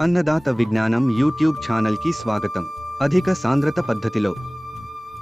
అన్నదాత విజ్ఞానం యూట్యూబ్ ఛానల్కి స్వాగతం. అధిక సాంద్రత పద్ధతిలో.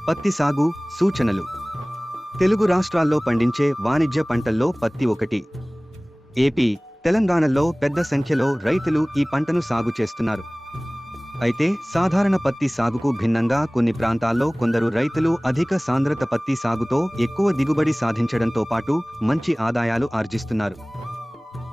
పత్తి సాగు సూచనలు. తెలుగు రాష్ట్రాల్లో పండించే వాణిజ్య పంటల్లో పత్తి ఒకటి. ఏపీ తెలంగాణలో పెద్ద సంఖ్యలో రైతులు ఈ పంటను సాగు చేస్తున్నారు. అయితే సాధారణ పత్తి సాగుకు భిన్నంగా కొన్ని ప్రాంతాల్లో కొందరు రైతులు అధిక సాంద్రత పత్తి సాగుతో ఎక్కువ దిగుబడి సాధించడంతో పాటు మంచి ఆదాయాలు ఆర్జిస్తున్నారు.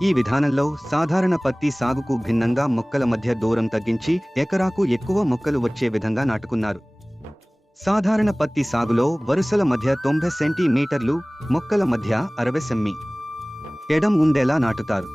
ఈ విధానంలో సాధారణ పత్తి సాగుకు భిన్నంగా మొక్కల మధ్య దూరం తగ్గించి ఎకరాకు ఎక్కువ మొక్కలు వచ్చే విధంగా నాటుకున్నారు. సాధారణ పత్తి సాగులో వరుసల మధ్య తొంభై సెంటీమీటర్లు మొక్కల మధ్య అరవై సెమ్మి ఎడం ఉండేలా నాటుతారు.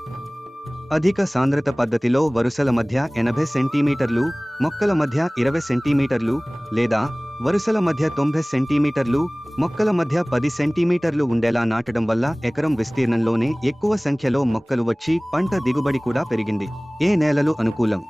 అధిక సాంద్రత పద్ధతిలో వరుసల మధ్య ఎనభై సెంటీమీటర్లు మొక్కల మధ్య ఇరవై సెంటీమీటర్లు లేదా వరుసల మధ్య తొంభై సెంటీమీటర్లు మొక్కల మధ్య పది సెంటీమీటర్లు ఉండేలా నాటడం వల్ల ఎకరం విస్తీర్ణంలోనే ఎక్కువ సంఖ్యలో మొక్కలు వచ్చి పంట దిగుబడి కూడా పెరిగింది. ఏ నేలలు అనుకూలం?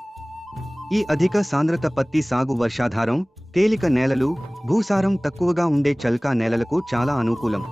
ఈ అధిక సాంద్రత పత్తి సాగు వర్షాధారం తేలిక నేలలు భూసారం తక్కువగా ఉండే చల్కా నేలలకు చాలా అనుకూలం.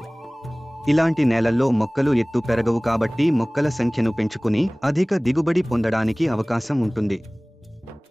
ఇలాంటి నేలల్లో మొక్కలు ఎత్తు పెరగవు కాబట్టి మొక్కల సంఖ్యను పెంచుకుని అధిక దిగుబడి పొందడానికి అవకాశం ఉంటుంది.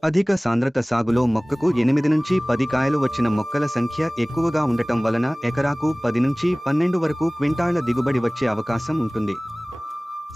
అధిక సాంద్రత సాగులో మొక్కకు ఎనిమిది నుంచి పది కాయలు వచ్చిన మొక్కల సంఖ్య ఎక్కువగా ఉండటం వలన ఎకరాకు పది నుంచి పన్నెండు వరకు క్వింటాళ్ళ దిగుబడి వచ్చే అవకాశం ఉంటుంది.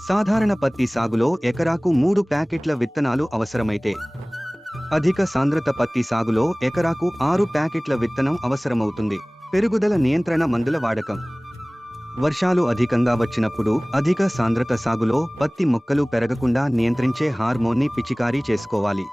సాధారణ పత్తి సాగులో ఎకరాకు మూడు ప్యాకెట్ల విత్తనాలు అవసరమైతే. అధిక సాంద్రత పత్తి సాగులో ఎకరాకు ఆరు ప్యాకెట్ల విత్తనం అవసరమవుతుంది. పెరుగుదల నియంత్రణ మందుల వాడకం. వర్షాలు అధికంగా వచ్చినప్పుడు అధిక సాంద్రత సాగులో పత్తి మొక్కలు పెరగకుండా నియంత్రించే హార్మోన్ని పిచికారీ చేసుకోవాలి.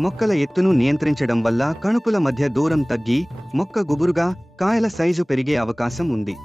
మొక్కల ఎత్తును నియంత్రించడం వల్ల కణుపుల మధ్య దూరం తగ్గి మొక్క గుబురుగా కాయల సైజు పెరిగే అవకాశం ఉంది.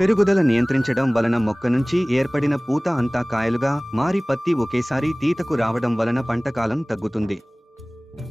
పెరుగుదల నియంత్రించడం వలన మొక్క నుంచి ఏర్పడిన పూత అంతా కాయలుగా మారి పత్తి ఒకేసారి తీతకు రావడం వలన పంటకాలం తగ్గుతుంది.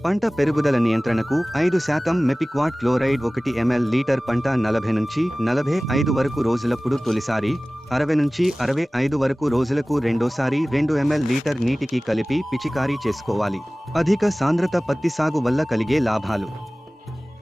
పంట పెరుగుదల నియంత్రణకు ఐదు శాతం మెపిక్వాట్ క్లోరైడ్ ఒకటి ఎంఎల్ లీటర్ పంట నలభై నుంచి నలభై ఐదు వరకు రోజులప్పుడు తొలిసారి అరవై నుంచి అరవై ఐదు వరకు రోజులకు రెండోసారి రెండు ఎంఎల్ లీటర్ నీటికి కలిపి పిచికారీ చేసుకోవాలి. అధిక సాంద్రత పత్తి సాగు వల్ల కలిగే లాభాలు.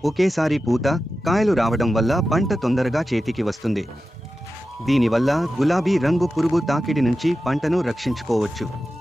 ఒకేసారి పూత కాయలు రావడం వల్ల పంట తొందరగా చేతికి వస్తుంది. దీనివల్ల గులాబీ రంగు పురుగు తాకిడి నుంచి పంటను రక్షించుకోవచ్చు.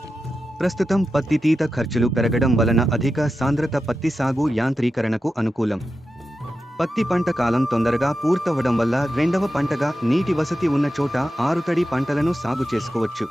ప్రస్తుతం పత్తి తీత ఖర్చులు పెరగడం వలన అధిక సాంద్రత పత్తి సాగు యాంత్రీకరణకు అనుకూలం. పత్తి పంట కాలం తొందరగా పూర్తవడం వల్ల రెండవ పంటగా నీటి వసతి ఉన్న చోట ఆరుతడి పంటలను సాగు చేసుకోవచ్చు.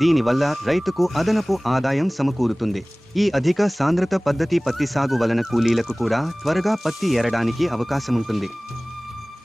దీనివల్ల రైతుకు అదనపు ఆదాయం సమకూరుతుంది. ఈ అధిక సాంద్రత పద్ధతి పత్తి సాగు వలన కూలీలకు కూడా త్వరగా పత్తి ఏరడానికి అవకాశముంటుంది.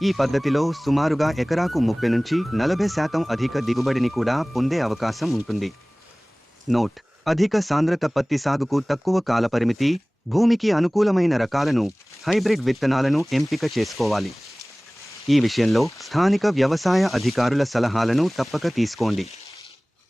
ఈ పద్ధతిలో సుమారుగా ఎకరాకు ముప్పై నుంచి నలభై శాతం అధిక దిగుబడిని కూడా పొందే అవకాశం ఉంటుంది. నోట్. అధిక సాంద్రత పత్తి సాగుకు తక్కువ కాలపరిమితి భూమికి అనుకూలమైన రకాలను హైబ్రిడ్ విత్తనాలను ఎంపిక చేసుకోవాలి. ఈ విషయంలో స్థానిక వ్యవసాయ అధికారుల సలహాలను తప్పక తీసుకోండి.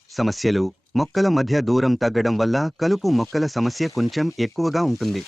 సమస్యలు మొక్కల మధ్య దూరం తగ్గడం వల్ల కలుపు మొక్కల సమస్య కొంచెం ఎక్కువగా ఉంటుంది.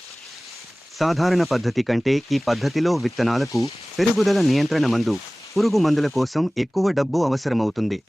సాధారణ పద్ధతి కంటే ఈ పద్ధతిలో విత్తనాలకు పెరుగుదల నియంత్రణ మందు పురుగు మందుల కోసం ఎక్కువ డబ్బు అవసరమవుతుంది.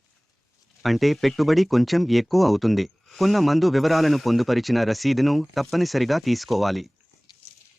అంటే పెట్టుబడి కొంచెం ఎక్కువ అవుతుంది. కొన్న మందు వివరాలను పొందుపరిచిన రసీదును తప్పనిసరిగా తీసుకోవాలి.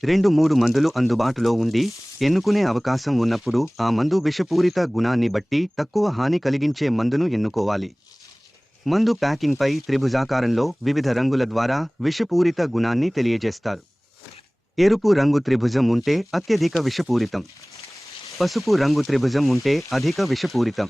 రెండు మూడు మందులు అందుబాటులో ఉండి ఎన్నుకునే అవకాశం ఉన్నప్పుడు ఆ మందు విషపూరిత గుణాన్ని బట్టి తక్కువ హాని కలిగించే మందును ఎన్నుకోవాలి. మందు ప్యాకింగ్పై త్రిభుజాకారంలో వివిధ రంగుల ద్వారా విషపూరిత గుణాన్ని తెలియజేస్తారు. ఎరుపు రంగు త్రిభుజం ఉంటే అత్యధిక విషపూరితం. పసుపు రంగు త్రిభుజం ఉంటే అధిక విషపూరితం.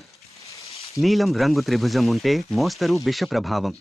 నీలం రంగు త్రిభుజం ఉంటే మోస్తరు విష ప్రభావం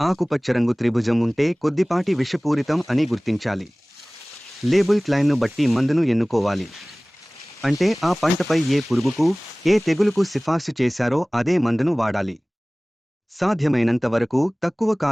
ఆకుపచ్చ రంగు త్రిభుజం ఉంటే కొద్దిపాటి విషపూరితం అని గుర్తించాలి. లేబుల్ క్లైన్ను బట్టి మందును ఎన్నుకోవాలి. అంటే ఆ పంటపై ఏ పురుగుకు ఏ తెగులుకు సిఫార్సు చేశారో అదే మందును వాడాలి. సాధ్యమైనంత వరకు తక్కువ కాల